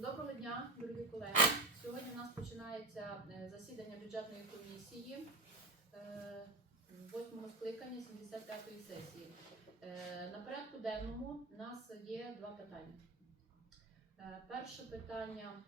Доброго дня, дорогі колеги. Сьогодні у нас починається е, засідання бюджетної комісії е, восьмого скликання 75-ї сесії. Е, На порядку денному у нас є два питання. Е, Перше питання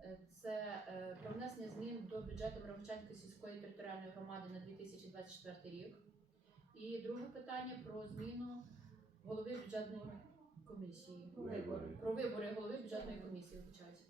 е, це е, про внесення змін до бюджету Мирончанської сільської територіальної громади на 2024 рік. І друге питання про зміну голови бюджетної комісії. Вибори. Про вибори голови бюджетної комісії, вибачаюся.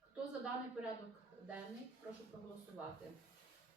Хто за даний порядок денний, прошу проголосувати.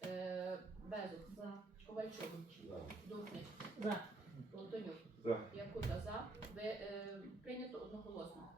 Е, Безух. За. Ковальчук. За. Духнич. За. Лотонюк. За. Якута за. Ви, е, прийнято одноголосно.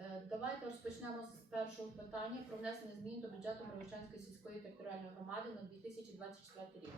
Е, давайте розпочнемо з першого питання про внесення змін до бюджету Мирончанської сільської територіальної громади на 2024 рік.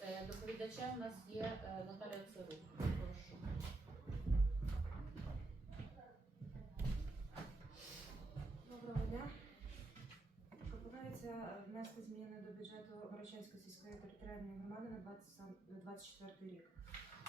Е, доповідачем у нас є е, Наталя Царук. Прошу. Доброго дня. Пропонується е, внести зміни до бюджету Горочанської сільської територіальної громади на 2024 рік.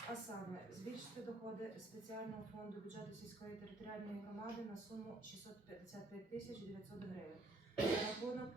А саме збільшити доходи спеціального фонду бюджету сільської територіальної громади на суму 655 тисяч 900 гривень за рахунок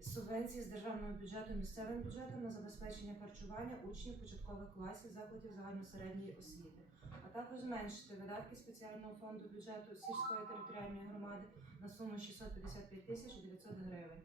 субвенції з державного бюджету місцевим бюджетом на забезпечення харчування учнів початкових класів закладів загальносередньої освіти, а також зменшити видатки спеціального фонду бюджету сільської територіальної громади на суму 655 тисяч 900 гривень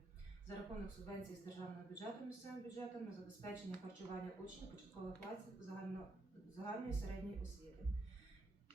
за рахунок субвенції з державного бюджету місцевим бюджетом на забезпечення харчування учнів початкових класів загально, загальної середньої освіти.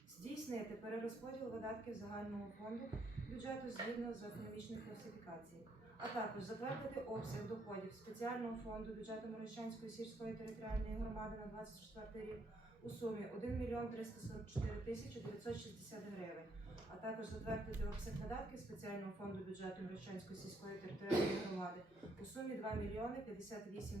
Здійснити перерозподіл видатків загального фонду бюджету згідно з економічною класифікацією, а також затвердити обсяг доходів спеціального фонду бюджету Морощанської сільської територіальної громади на 24 рік у сумі 1 мільйон 344 тисячі 960 гривень а також затвердити обсяг видатків спеціального фонду бюджету Мірошчанської сільської територіальної громади у сумі 2 мільйони 58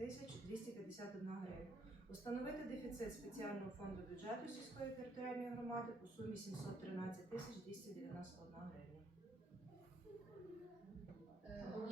тисяч 251 гривень. Установити дефіцит спеціального фонду бюджету сільської територіальної громади у сумі 713 тисяч 291 гривня.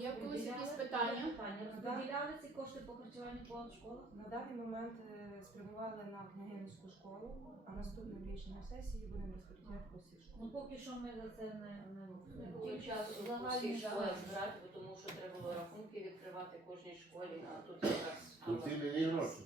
Є в когось якісь питання? Розподіляли ці кошти по харчуванню по школах? На даний момент е, спрямували на княгинівську школу, а наступним рішенням сесії будемо розподіляти по всіх Ну школах. поки що ми за це не, не, не Тим часом загальні всіх школах загальні. збирати, бо тому що треба було рахунки відкривати кожній школі, а тут якраз Тут цілі гроші.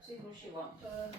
всі гроші вам. Е,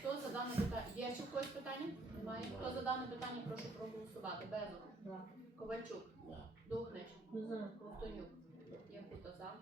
Хто за дане питання? Є ще в когось питання? Немає. Хто за дане питання, прошу проголосувати. Безух. За. Ковальчук. За. За. Ковтонюк. Якута за.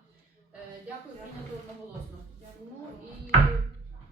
Е, Дякую, прийнято одноголосно. Ну і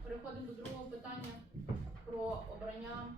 переходимо до другого питання про обрання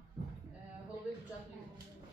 е, голови бюджетної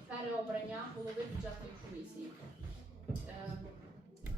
переобрання голови бюджетної комісії. Е,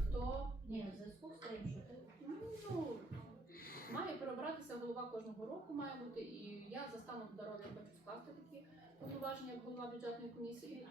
Хто Ні, в зв'язку з тим, що ти Ну, має переобратися голова кожного року, має бути, і я за станом здоров'я хочу скласти такі повноваження як голова бюджетної комісії.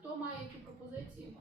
Хто має які пропозиції?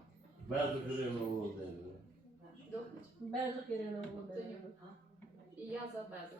Без Ірина Володимирівна. Дохнуть. Безух Ірина Володимирівна. І я за безух.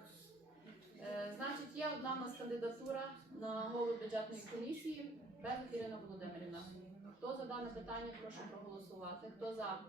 Е, значить, є одна в нас кандидатура на голову бюджетної комісії Безух Ірина Володимирівна. Хто за дане питання, прошу проголосувати. Хто за?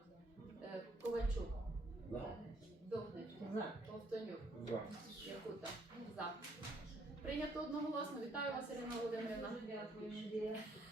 Е, Ковальчук, За. Дохнич, За. Ковтонюк. За. Якута. За. Прийнято одноголосно. Вітаю вас, Ірина Володимирівна.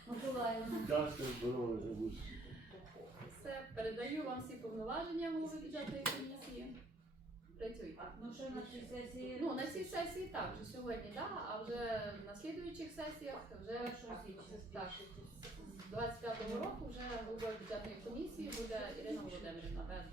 Миколаївна. Щастя, здоров'я. Все, передаю вам всі повноваження голови бюджетної комісії. Працюйте. Ну що на цій сесії? Ну, на цій сесії так, вже сьогодні, да, а вже на слідуючих сесіях, вже так, з 25-го року вже головою бюджетної комісії буде Ірина Володимирівна.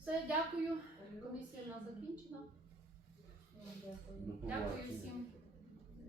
Все, дякую. Комісія в нас закінчена. Дякую. Всім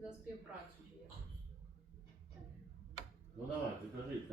за співпрацю. Ну давайте, кажіть.